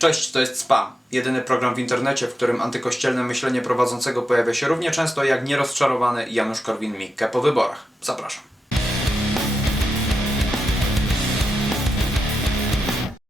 Cześć, to jest Spam. Jedyny program w internecie, w którym antykościelne myślenie prowadzącego pojawia się równie często jak nierozczarowany Janusz Korwin-Mikke po wyborach. Zapraszam.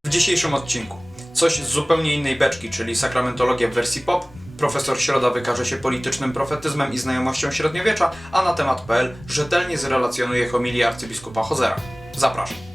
W dzisiejszym odcinku coś z zupełnie innej beczki, czyli sakramentologia w wersji pop. Profesor Środa wykaże się politycznym profetyzmem i znajomością średniowiecza, a na temat.pl rzetelnie zrelacjonuje homilię arcybiskupa Hozera. Zapraszam.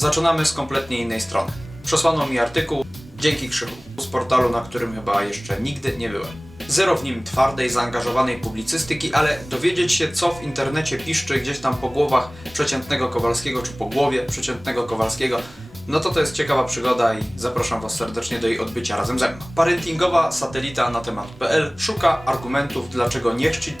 Zaczynamy z kompletnie innej strony. Przesłano mi artykuł dzięki Krzychu z portalu, na którym chyba jeszcze nigdy nie byłem. Zero w nim twardej, zaangażowanej publicystyki, ale dowiedzieć się, co w internecie piszczy gdzieś tam po głowach przeciętnego Kowalskiego, czy po głowie przeciętnego Kowalskiego, no to to jest ciekawa przygoda i zapraszam Was serdecznie do jej odbycia razem ze mną. Parentingowa satelita na temat.pl szuka argumentów, dlaczego nie chrzcić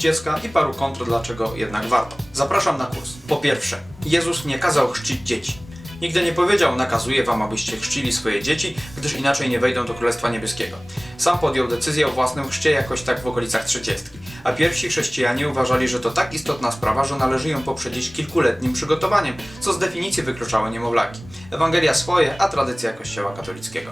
dziecka i paru kontr, dlaczego jednak warto. Zapraszam na kurs. Po pierwsze, Jezus nie kazał chrzcić dzieci. Nigdy nie powiedział, nakazuję wam, abyście chrzcili swoje dzieci, gdyż inaczej nie wejdą do Królestwa Niebieskiego. Sam podjął decyzję o własnym chrzcie jakoś tak w okolicach trzydziestki. A pierwsi chrześcijanie uważali, że to tak istotna sprawa, że należy ją poprzedzić kilkuletnim przygotowaniem, co z definicji wykluczało niemowlaki. Ewangelia swoje, a tradycja Kościoła katolickiego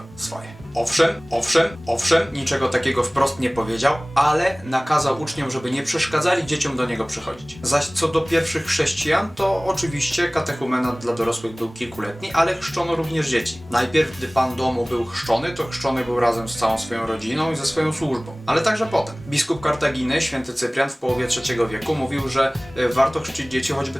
swoje. Owszem, owszem, owszem, niczego takiego wprost nie powiedział, ale nakazał uczniom, żeby nie przeszkadzali dzieciom do niego przychodzić. Zaś co do pierwszych chrześcijan, to oczywiście katechumenat dla dorosłych był kilkuletni, ale chrzczono również dzieci. Najpierw, gdy pan domu był chrzczony, to chrzczony był razem z całą swoją rodziną i ze swoją służbą, ale także potem. Biskup Kartaginy, święty Cyprian w połowie III wieku mówił, że e, warto chrzcić dzieci choćby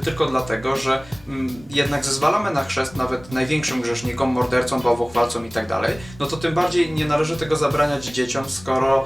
tylko dlatego, że mm, jednak zezwalamy na chrzest nawet największym grzesznikom, mordercom, bałwochwalcom i tak no to tym bardziej nie należy tego zabraniać dzieciom, skoro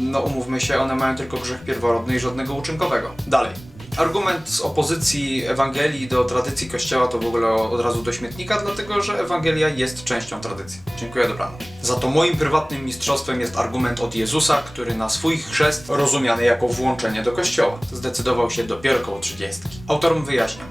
no umówmy się, one mają tylko grzech pierworodny i żadnego uczynkowego. Dalej. Argument z opozycji Ewangelii do tradycji Kościoła to w ogóle od razu do śmietnika, dlatego że Ewangelia jest częścią tradycji. Dziękuję, dobranoc. Za to moim prywatnym mistrzostwem jest argument od Jezusa, który na swój chrzest, rozumiany jako włączenie do Kościoła, zdecydował się dopiero koło 30. Autorom wyjaśniam.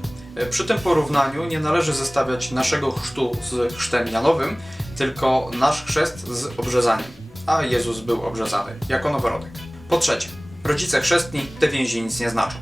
Przy tym porównaniu nie należy zestawiać naszego chrztu z chrztem Janowym, tylko nasz chrzest z obrzezaniem. A Jezus był obrzezany jako noworodek. Po trzecie, rodzice chrzestni te więzi nic nie znaczą.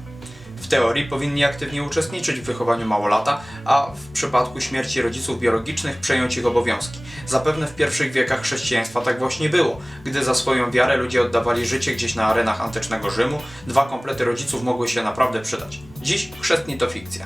W teorii powinni aktywnie uczestniczyć w wychowaniu małolata, a w przypadku śmierci rodziców biologicznych przejąć ich obowiązki. Zapewne w pierwszych wiekach chrześcijaństwa tak właśnie było, gdy za swoją wiarę ludzie oddawali życie gdzieś na arenach antycznego Rzymu, dwa komplety rodziców mogły się naprawdę przydać. Dziś chrzestni to fikcja.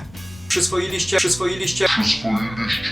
Przyswoiliście, przyswoiliście,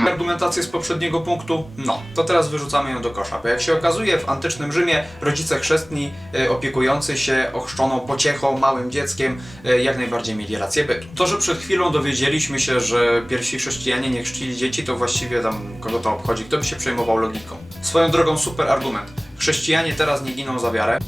argumentację z poprzedniego punktu? No, to teraz wyrzucamy ją do kosza, bo jak się okazuje w antycznym Rzymie rodzice chrzestni e, opiekujący się ochrzczoną pociechą, małym dzieckiem e, jak najbardziej mieli rację bytu. To, że przed chwilą dowiedzieliśmy się, że pierwsi chrześcijanie nie chrzcili dzieci, to właściwie tam kogo to obchodzi, kto by się przejmował logiką. Swoją drogą super argument. Chrześcijanie teraz nie giną za wiarę,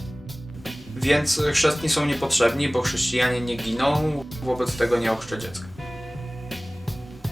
więc chrzestni są niepotrzebni, bo chrześcijanie nie giną, wobec tego nie ochrzczę dziecka.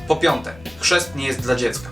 Po piąte, chrzest nie jest dla dziecka.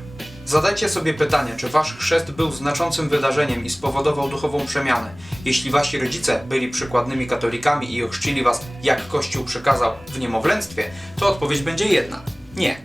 Zadajcie sobie pytanie, czy wasz chrzest był znaczącym wydarzeniem i spowodował duchową przemianę. Jeśli wasi rodzice byli przykładnymi katolikami i ochrzcili was, jak Kościół przekazał w niemowlęctwie, to odpowiedź będzie jedna. Nie.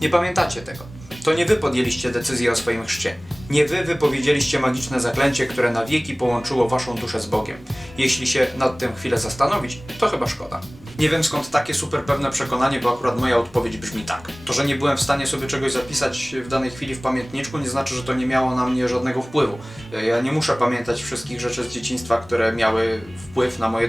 Nie pamiętacie tego. To nie wy podjęliście decyzję o swoim chrzcie. Nie wy wypowiedzieliście magiczne zaklęcie, które na wieki połączyło waszą duszę z Bogiem. Jeśli się nad tym chwilę zastanowić, to chyba szkoda. Nie wiem skąd takie super pewne przekonanie, bo akurat moja odpowiedź brzmi tak. To, że nie byłem w stanie sobie czegoś zapisać w danej chwili w pamiętniczku, nie znaczy, że to nie miało na mnie żadnego wpływu. Ja nie muszę pamiętać wszystkich rzeczy z dzieciństwa, które miały wpływ na moje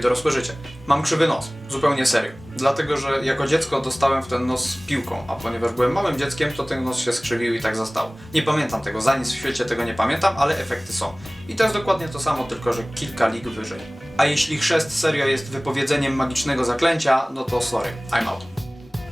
dorosłe życie. Mam krzywy nos, zupełnie serio. Dlatego, że jako dziecko dostałem w ten nos piłką, a ponieważ byłem małym dzieckiem, to ten nos się skrzywił i tak został. Nie pamiętam tego, za nic w świecie tego nie pamiętam, ale efekty są. I to jest dokładnie to samo, tylko że kilka lig wyżej. A jeśli chrzest serio jest wypowiedzeniem magicznego zaklęcia, no to sorry, I'm out.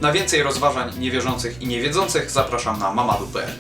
Na więcej rozważań niewierzących i niewiedzących zapraszam na mamadu.pl.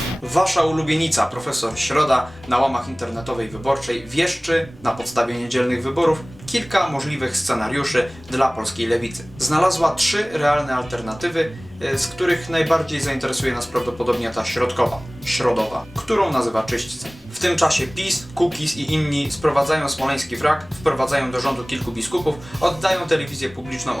Wasza ulubienica, profesor Środa, na łamach internetowej wyborczej wieszczy na podstawie niedzielnych wyborów kilka możliwych scenariuszy dla polskiej lewicy. Znalazła trzy realne alternatywy, e, z których najbardziej zainteresuje nas prawdopodobnie ta środkowa, środowa, którą nazywa czyśćcem. W tym czasie PiS, Kukiz i inni sprowadzają smoleński wrak, wprowadzają do rządu kilku biskupów, oddają telewizję publiczną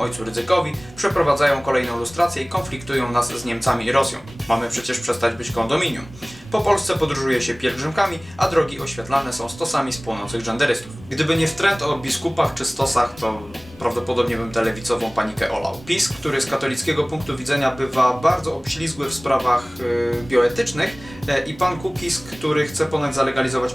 ojcu Rydzykowi, przeprowadzają kolejną lustrację i konfliktują nas z Niemcami i Rosją. Mamy przecież przestać być kondominium. Po Polsce podróżuje się pielgrzymkami, a drogi oświetlane są stosami z płonących genderystów. Gdyby nie wtręt o biskupach czy stosach, to prawdopodobnie bym tę lewicową panikę olał. PiS, który z katolickiego punktu widzenia bywa bardzo obślizgły w sprawach yy, bioetycznych e, i pan Kukis, który chce ponoć zalegalizować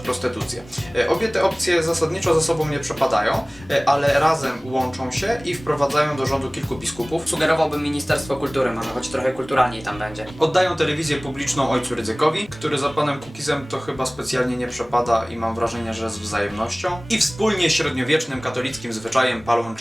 prostytucję. E, Obie te opcje zasadniczo ze sobą nie przepadają, e, ale razem łączą się i wprowadzają do rządu kilku biskupów, Sugerowałbym Ministerstwo Kultury, może choć trochę kulturalniej tam będzie. Oddają telewizję publiczną ojcu Rydzykowi, który za panem Kukizem to chyba specjalnie nie przepada i mam wrażenie, że z wzajemnością. I wspólnie średniowiecznym katolickim zwyczajem palą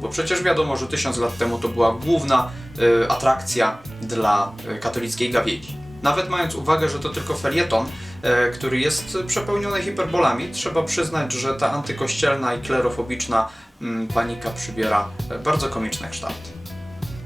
bo przecież wiadomo, że tysiąc lat temu to była główna y, atrakcja dla y, katolickiej gawiedzi. Nawet mając uwagę, że to tylko felieton, y, który jest przepełniony hiperbolami, trzeba przyznać, że ta antykościelna i klerofobiczna mm, panika przybiera y, bardzo komiczne kształty.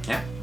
Nie?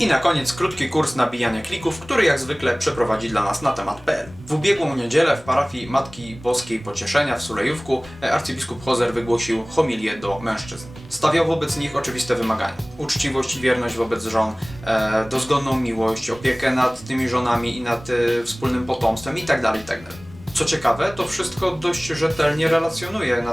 I na koniec krótki kurs nabijania klików, który jak zwykle przeprowadzi dla nas na temat.pl. W ubiegłą niedzielę w parafii Matki Boskiej Pocieszenia w Sulejówku e, arcybiskup Hozer wygłosił homilię do mężczyzn. Stawiał wobec nich oczywiste wymagania. Uczciwość i wierność wobec żon, e, dozgonną miłość, opiekę nad tymi żonami i nad e, wspólnym potomstwem itd. itd. Co ciekawe, to wszystko dość rzetelnie relacjonuje na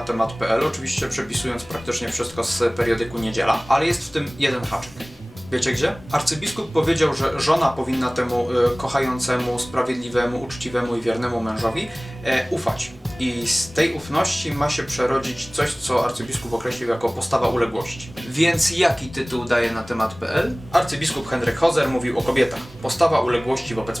temat.pl, oczywiście przepisując praktycznie wszystko z periodyku Niedziela, ale jest w tym jeden haczyk. Wiecie gdzie? Arcybiskup powiedział, że żona powinna temu e, kochającemu, sprawiedliwemu, uczciwemu i wiernemu mężowi e, ufać. I z tej ufności ma się przerodzić coś, co arcybiskup określił jako postawa uległości. Więc jaki tytuł daje na temat.pl? Arcybiskup Henryk Hozer mówił o kobietach. Postawa uległości wobec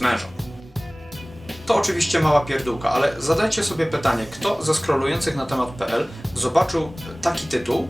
męża. To oczywiście mała pierdółka, ale zadajcie sobie pytanie, kto ze scrollujących na temat.pl zobaczył taki tytuł,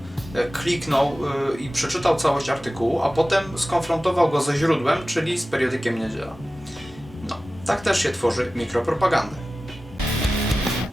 kliknął y, i przeczytał całość artykułu, a potem skonfrontował go ze źródłem, czyli z periodykiem Niedziela. No, tak też się tworzy mikropropagandę.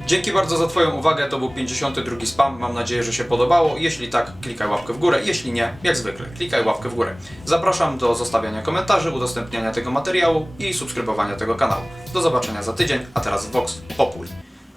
Dzięki bardzo za Twoją uwagę, to był 52 spam, mam nadzieję, że się podobało. Jeśli tak, klikaj łapkę w górę, jeśli nie, jak zwykle, klikaj łapkę w górę. Zapraszam do zostawiania komentarzy, udostępniania tego materiału i subskrybowania tego kanału. Do zobaczenia za tydzień, a teraz Vox Populi.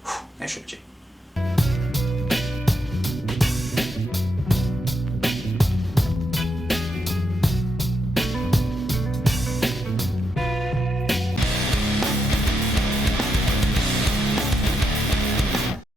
Uff, najszybciej.